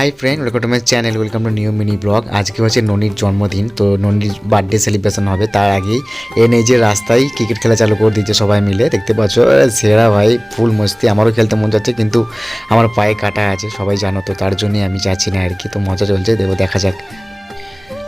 Hi friend welcome to my channel welcome to new mini vlog আজকে হচ্ছে ননির জন্মদিন, তো ননির বার্থডে সেলিব্রেশন হবে। তার আগেই এনে যে রাস্তায় ক্রিকেট খেলা চালু করে দিয়েছে সবাই মিলে। দেখতে পাচ্ছ সেরা ভাই, ফুল মস্তি। আমারও খেলতে মন যাচ্ছে, কিন্তু আমার পায়ে কাটা আছে, সবাই জানো তো, তার জন্যই আমি যাচ্ছি না আর কি। তো মজা চলছে, দেবো, দেখা যাক।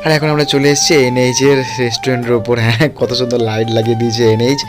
আর এখন আমরা চলে এসেছি এনএইচের রেস্টুরেন্টের ওপর হ্যাঁ কত সুন্দর লাইট লাগিয়ে দিয়েছে এনএইচ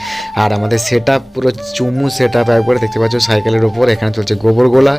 আর আমাদের সেট পুরো চুমু সেট আপ একবারে, দেখতে পাচ্ছ সাইকেলের ওপর এখানে চলছে গোবর গোলা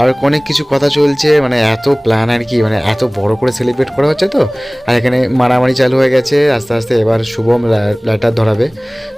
আর অনেক কিছু কথা চলছে মানে এত প্ল্যান আর কি মানে এত বড় করে সেলিব্রেট করা হচ্ছে তো, আর এখানে মারামারি চালু হয়ে গেছে, আস্তে আস্তে এবার শুভম লাইটার ধরাবে,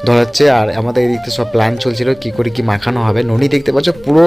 ধরাচ্ছে, আর আমাদের এদিকে সব প্ল্যান চলছিল, কি করে কি মাখানো হবে, ননি দেখতে পাচ্ছ, পুরো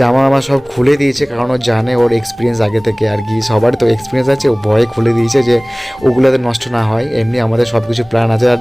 জামা মামা সব খুলে দিয়েছে, কারণ ও জানে ওর এক্সপিরিয়েন্স আগে থেকে, আর কি সবার তো এক্সপিরিয়েন্স আছে, ও ভয়ে খুলে দিয়েছে যে ওগুলোতে নষ্ট না হয়, এমনি আমাদের সব কিছু প্ল্যান আছে, আর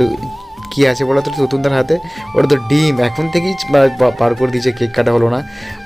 কি আছে বলো তো? তুতুনদার হাতে। ওটা তো ডিম। এখন থেকেই পার করে দিয়েছে কেক কাটা হলো না।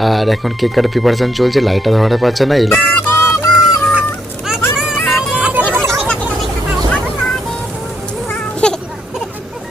আর এখন কেক কাটা প্রিপারেশন চলছে লাইটটা ধরাতে পারছে না, এই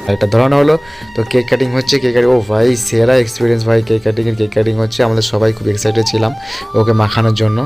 লাইটটা ধরানো হলো। তো কেক কাটিং হচ্ছে কেক কাটিং ও ভাই, সেরা এক্সপিরিয়েন্স ভাই কেক কাটিংয়ের কেক কাটিং হচ্ছে। আমাদের সবাই খুব এক্সাইটেড ছিলাম ওকে মাখানোর জন্য।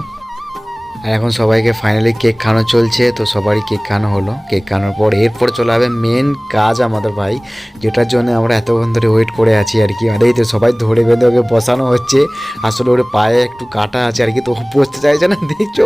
আর এখন সবাইকে ফাইনালি কেক খাওয়ানো চলছে, তো সবারই কেক খাওয়ানো হলো। কেক খাওয়ানোর পর এরপর চলে হবে মেন কাজ আমাদের ভাই, যেটার জন্য আমরা এতক্ষণ ধরে ওয়েট করে আছি আর কি। আর এই তো সবাই ধরে বেঁধে ওকে বসানো হচ্ছে, আসলে ওর পায়ে একটু কাটা আছে আর কি, তো বসতে চাইছে না। দেখছ,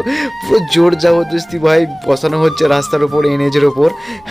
পুরো জোর জবরদস্তি ভাই বসানো হচ্ছে রাস্তার উপর এনএজের ওপর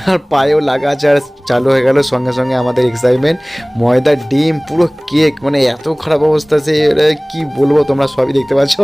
আর পায়েও লাগা আছে আর চালু হয়ে গেল সঙ্গে সঙ্গে আমাদের এক্সাইটমেন্ট ময়দা, ডিম, পুরো কেক মানে এত খারাপ অবস্থা সে কি বলব তোমরা সবই দেখতে পাচ্ছ।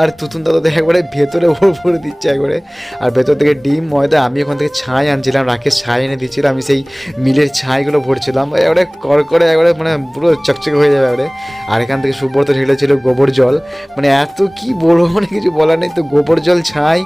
আর তুতুন দাদা তো একবারে ভেতরে ভরে ভরে দিচ্ছে একবারে। আর ভেতর থেকে ডিম, ময়দা, আমি ওখান থেকে ছাই আনছিলাম রাকেশ ছাই এনে দিচ্ছিলাম আমি সেই মিলের ছাইগুলো ভরছিলাম। এবারে কর করে একবারে মানে পুরো চকচকে হয়ে যাবে এবারে আর এখান থেকে সুব্রত ঢেলেছিল গোবর জল। মানে এত কি বলব মানে কিছু বলার নেই। তো গোবর জল, ছাই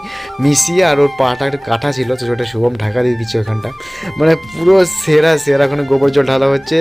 মিশিয়ে আর ওর পাটা একটু কাটা ছিল, তো সেটা শুভম ঢাকা দিয়ে দিচ্ছে ওখানটা। মানে পুরো সেরা সেরা, ওখানে গোবর জল ঢালা হচ্ছে।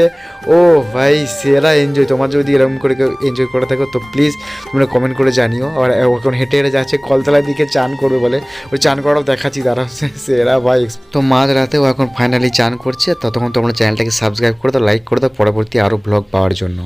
ও ভাই, সেরা এনজয় তোমার যদি এরকম করে কেউ এনজয় করে থাকো, তো প্লিজ তোমরা কমেন্ট করে জানিও। আর এখন হেঁটে হেঁটে যাচ্ছে, কলতলার দিকে চান করবে বলে। ওই চান করাও দেখাচ্ছি তারা সেরা ভাই। তো মাঝ রাতে ও এখন ফাইনালি চান করছে, ততক্ষণ তোমরা চ্যানেলটাকে সাবস্ক্রাইব করে দাও লাইক করে দাও, পরবর্তী আরও ব্লগ পাওয়ার জন্য।